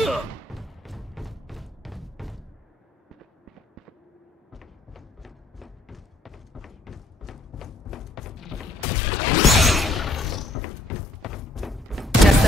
Um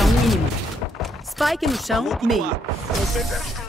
inimigo. Spike no chão, meio.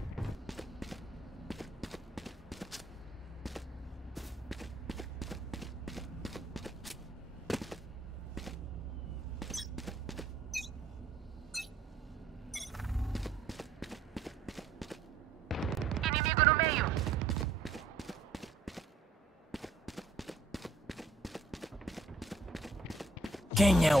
Quem é o.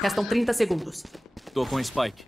Restam 30 segundos. Tô com Spike.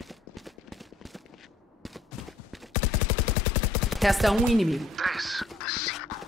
Resta um inimigo. Três cinco.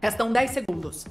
Restam 10 segundos.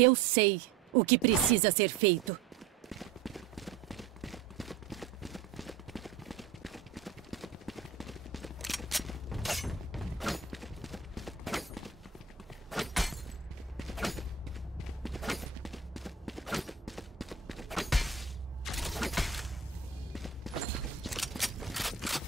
Eu sei o que precisa ser feito.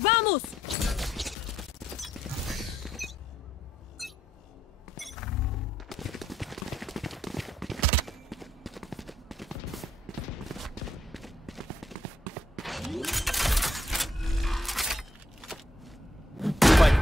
Vamos!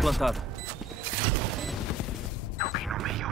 Alguém no meio.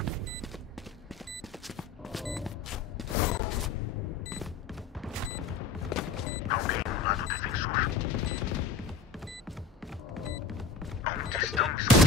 Alguém no lado defensor. Onde estão escondidos?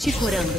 Te curando.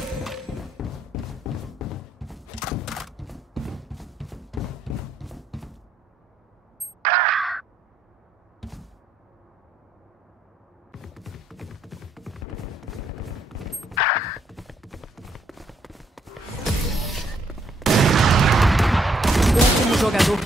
Jogador.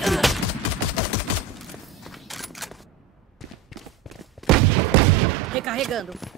Recarregando. Recarregando.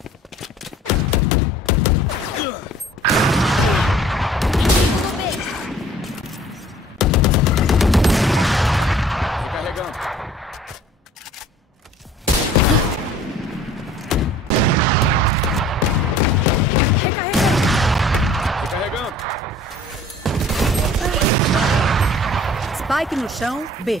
Spike no chão, B.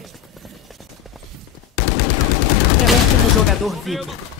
É o último jogador vivo.